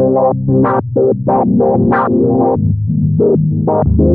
I'm not the one who's got the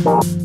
answers.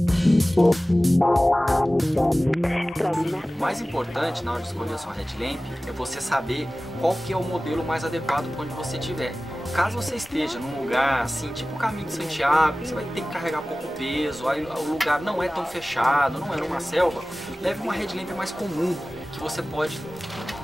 O mais importante na hora de escolher a sua headlamp é você saber qual que é o modelo mais adequado para onde você estiver. Caso você esteja num lugar assim, tipo o caminho de Santiago, você vai ter que carregar pouco peso, aí o lugar não é tão fechado, não é numa selva, leve uma headlamp mais comum, que você pode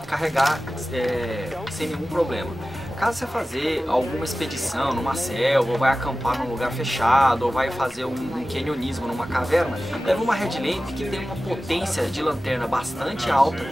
carregar é, sem nenhum problema. Caso você fazer alguma expedição numa selva, ou vai acampar num lugar fechado, ou vai fazer um, um canyonismo numa caverna, leve uma headlamp que tem uma potência de lanterna bastante alta,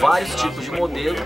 vários tipos de modelo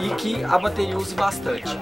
e que a bateria use bastante.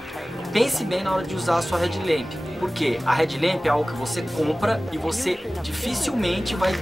Pense bem na hora de usar a sua headlamp, porque a headlamp é algo que você compra e você dificilmente vai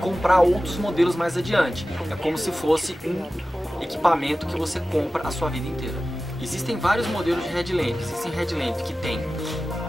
comprar outros modelos mais adiante. É como se fosse um equipamento que você compra a sua vida inteira. Existem vários modelos de headlamp. Existem headlamp que tem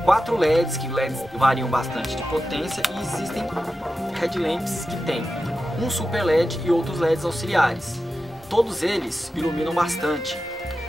quatro LEDs, que LEDs variam bastante de potência, e existem headlamps que tem um super LED e outros LEDs auxiliares. Todos eles iluminam bastante.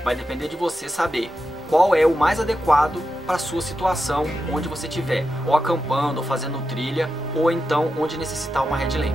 Vai depender de você saber qual é o mais adequado para sua situação onde você estiver, ou acampando, ou fazendo trilha, ou então onde necessitar uma headlamp.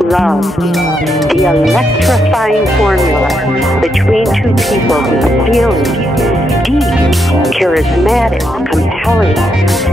Love, the electrifying formula between two people whose feelings deep, charismatic, compelling,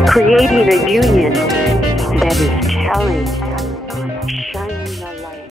creating a union that is telling.